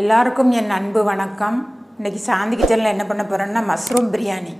எல்லாருக்கும் என் அன்பு வணக்கம். இன்றைக்கி சாந்தி கிச்சனில் என்ன பண்ண போகிறேன்னா மஷ்ரூம் பிரியாணி.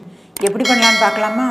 எப்படி பண்ணலான்னு பார்க்கலாமா?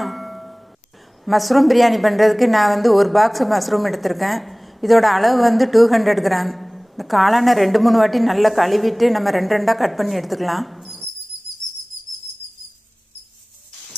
மஷ்ரூம் பிரியாணி பண்ணுறதுக்கு நான் வந்து ஒரு பாக்ஸ் மஷ்ரூம் எடுத்திருக்கேன். இதோட அளவு வந்து டூ ஹண்ட்ரட் கிராம். இந்த காளானை ரெண்டு மூணு வாட்டி நல்லா கழுவிட்டு நம்ம ரெண்டு ரெண்டாக கட் பண்ணி எடுத்துக்கலாம்.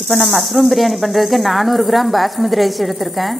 இப்போ நான் மஷ்ரூம் பிரியாணி பண்ணுறதுக்கு நானூறு கிராம் பாஸ்மதி ரைஸ் எடுத்திருக்கேன்.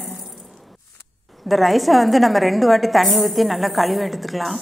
இந்த ரைஸை வந்து நம்ம ரெண்டு வாட்டி தண்ணி ஊற்றி நல்லா கழுவி எடுத்துக்கலாம்.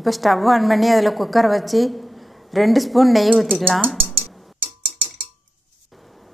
இப்போ ஸ்டவ் ஆன் பண்ணி அதில் குக்கரை வச்சு ரெண்டு ஸ்பூன் நெய் ஊற்றிக்கலாம்.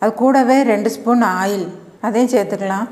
அது கூடவே ரெண்டு ஸ்பூன் ஆயில் அதையும் சேர்த்துக்கலாம்.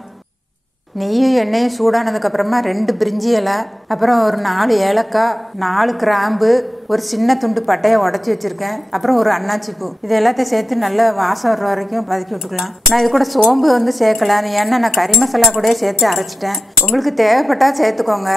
நெய்யும் எண்ணெயும் சூடானதுக்கப்புறமா ரெண்டு பிரிஞ்சி இலை அப்புறம் ஒரு நாலு ஏலக்காய் நாலு கிராம்பு ஒரு சின்ன துண்டு பட்டையை உடச்சி வச்சுருக்கேன். அப்புறம் ஒரு அன்னாச்சி பூ இது எல்லாத்தையும் சேர்த்து நல்லா வாசம் வர்ற வரைக்கும் வதக்கி விட்டுக்கலாம். நான் இது கூட சோம்பு வந்து சேர்க்கல. ஏன்னா நான் கறி மசாலா கூட சேர்த்து அரைச்சிட்டேன். உங்களுக்கு தேவைப்பட்டால் சேர்த்துக்கோங்க.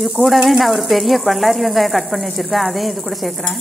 இது கூடவே நான் ஒரு பெரிய பல்லாரி வெங்காயம் கட் பண்ணி வச்சுருக்கேன். அதையும் இது கூட சேர்க்குறேன்.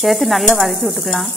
சேர்த்து நல்லா வதக்கி விட்டுக்கலாம்.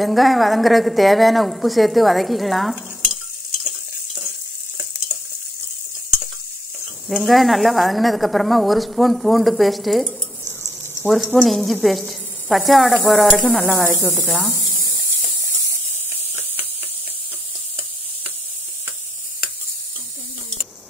வெங்காயம் வதங்குறதுக்கு தேவையான உப்பு சேர்த்து வதக்கிக்கலாம். வெங்காயம் நல்லா வதங்கினதுக்கப்புறமா ஒரு ஸ்பூன் பூண்டு பேஸ்ட்டு ஒரு ஸ்பூன் இஞ்சி பேஸ்ட் பச்சை வாடை போகிற வரைக்கும் நல்லா வதக்கி விட்டுக்கலாம்.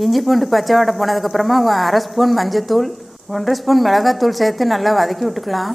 இஞ்சி பூண்டு பச்சை வாடை போனதுக்கப்புறமா அரை ஸ்பூன் மஞ்சத்தூள் ஒன்றரை ஸ்பூன் மிளகாத்தூள் சேர்த்து நல்லா வதக்கி விட்டுக்கலாம்.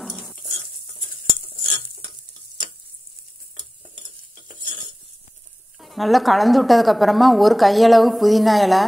நல்லா கலந்து விட்டதுக்கப்புறமா ஒரு கையளவு புதினா இலை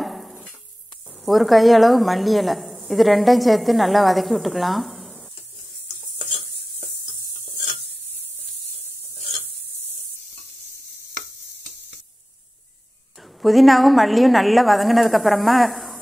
ஒரு கையளவு மல்லி இலை. இது ரெண்டையும் சேர்த்து நல்லா வதக்கி விட்டுக்கலாம். புதினாவும் மல்லியும் நல்லா வதங்கினதுக்கப்புறமா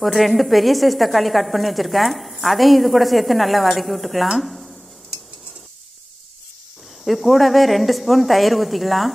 ஒரு ரெண்டு பெரிய சைஸ் தக்காளி கட் பண்ணி வச்சுருக்கேன். அதையும் இது கூட சேர்த்து நல்லா வதக்கி விட்டுக்கலாம். இது கூடவே ரெண்டு ஸ்பூன் தயிர் ஊற்றிக்கலாம்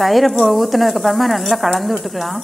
தயிரை போ ஊற்றுனதுக்கப்புறமா நல்லா கலந்து விட்டுக்கலாம்.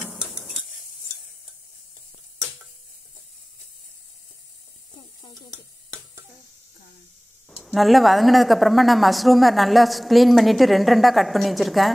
நல்லா வதங்கினதுக்கப்புறமா நான் மஷ்ரூமை நல்லா க்ளீன் பண்ணிவிட்டு ரெண்டு ரெண்டாக கட் பண்ணி வச்சுருக்கேன்.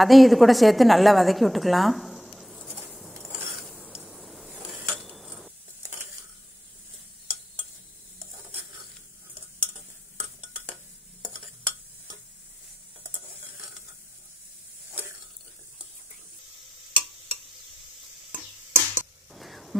அதையும் இது கூட சேர்த்து நல்லா வதக்கி விட்டுக்கலாம்.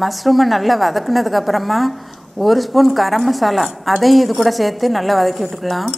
மஷ்ரூமை நல்லா வதக்குனதுக்கப்புறமா ஒரு ஸ்பூன் கரம் மசாலா அதையும் இது கூட சேர்த்து நல்லா வதக்கி விட்டுக்கலாம்.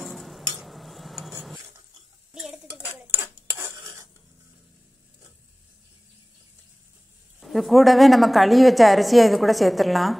இது கூடவே நம்ம கழுவி வச்ச அரிசியை இது கூட சேர்த்துடலாம்.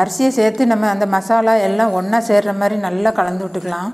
அரிசியை சேர்த்து நம்ம அந்த மசாலா எல்லாம் ஒன்றா சேர்கிற மாதிரி நல்லா கலந்து விட்டுக்கலாம்.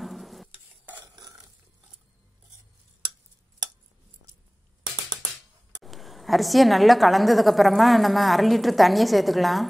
அரிசியை நல்லா கலந்ததுக்கப்புறமா நம்ம அரை லிட்ரு தண்ணியை சேர்த்துக்கலாம்.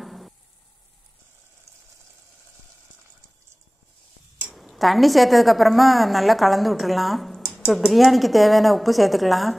தண்ணி சேர்த்ததுக்கப்புறமா நல்லா கலந்து விட்டுடலாம் இப்போ பிரியாணிக்கு தேவையான உப்பு சேர்த்துக்கலாம்.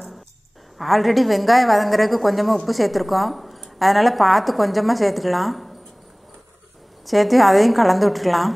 ஆல்ரெடி வெங்காயம் வதங்குறதுக்கு கொஞ்சமாக உப்பு சேர்த்துருக்கோம். அதனால் பார்த்து கொஞ்சமாக சேர்த்துக்கலாம். சேர்த்து அதையும் கலந்து விட்டுக்கலாம்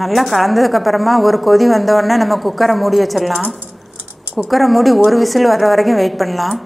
நல்லா கலந்ததுக்கப்புறமா ஒரு கொதி வந்தோடனே நம்ம குக்கரை மூடி வச்சிடலாம். குக்கரை மூடி ஒரு விசில் வர்ற வரைக்கும் வெயிட் பண்ணலாம்.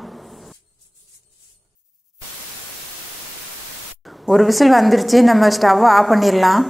ஒரு விசில் வந்துருச்சு நம்ம ஸ்டவ்வை ஆஃப் பண்ணிடலாம்.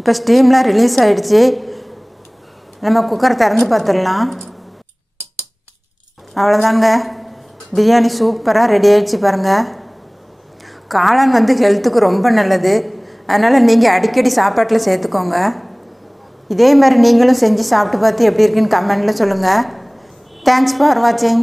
இப்போ ஸ்டீம்லாம் ரிலீஸ் ஆகிடுச்சு நம்ம குக்கரை திறந்து பார்த்துடலாம். அவ்வளோதாங்க. பிரியாணி சூப்பராக ரெடி ஆகிடுச்சு பாருங்கள் காளான் வந்து ஹெல்த்துக்கு ரொம்ப நல்லது. அதனால் நீங்கள் அடிக்கடி சாப்பாட்டில் சேர்த்துக்கோங்க. இதே மாதிரி நீங்களும் செஞ்சு சாப்பிட்டு பார்த்து எப்படி இருக்குன்னு கமெண்டில் சொல்லுங்கள் தேங்க்ஸ் ஃபார் வாட்சிங்